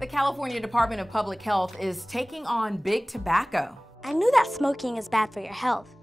The California Department of Public Health is taking on big tobacco. I knew that smoking is bad for your health,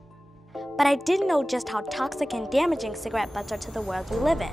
but I didn't know just how toxic and damaging cigarette butts are to the world we live in.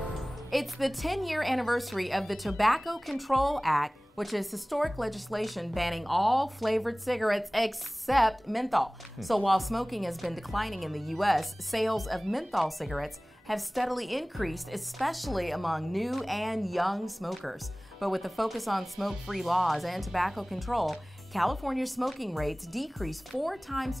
It's the 10 year anniversary of the Tobacco Control Act, which is historic legislation banning all flavored cigarettes except menthol. Hmm. So while smoking has been declining in the U.S., sales of menthol cigarettes have steadily increased, especially among new and young smokers. But with the focus on smoke free laws and tobacco control, California's smoking rates decreased four times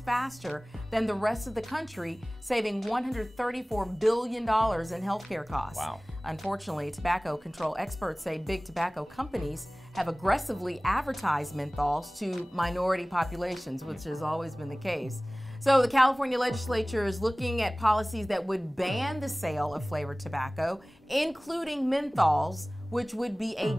faster than the rest of the country, saving $134 billion in healthcare costs. Wow. Unfortunately, tobacco control experts say big tobacco companies have aggressively advertised menthols to minority populations, which has always been the case. So the California legislature is looking at policies that would ban the sale of flavored tobacco, including menthols, which would be a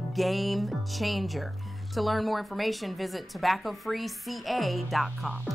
game changer. To learn more information, visit tobaccofreeca.com.